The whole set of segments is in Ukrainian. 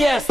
guest.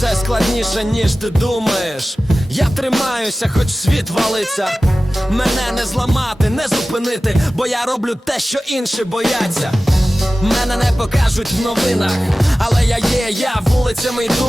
Це складніше, ніж ти думаєш. Я тримаюся, хоч світ валиться. Мене не зламати, не зупинити, бо я роблю те, що інші бояться. Мене не покажуть в новинах, але я є, я вулицями йду.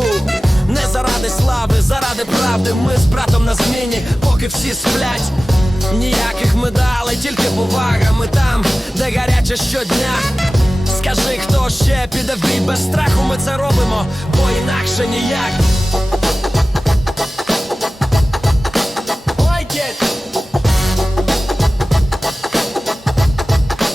Заради слави, заради правди. Ми з братом на зміні, поки всі сплять. Ніяких медалей, тільки повага. Ми там, де гаряче щодня. Скажи, хто ще піде в бій без страху, ми це робимо, бо інакше ніяк.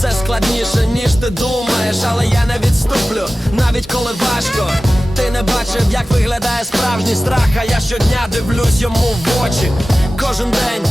Це складніше, ніж ти думаєш, але я не відступлю, навіть коли важко. Ти не бачив, як виглядає справжній страх, а я щодня дивлюсь йому в очі. Кожен день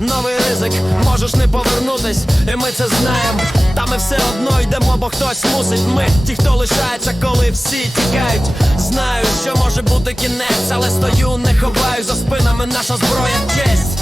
новий ризик, можеш не повернутись, і ми це знаємо. Та ми все одно йдемо, бо хтось мусить. Ми ті, хто лишається, коли всі тікають. Знаю, що може бути кінець, але стою, не ховаю за спинами наша зброя, честь.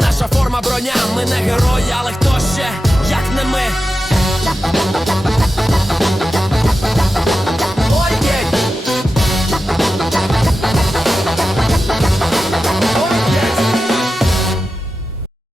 Наша форма броня, ми не герої, але хто ще, як не ми.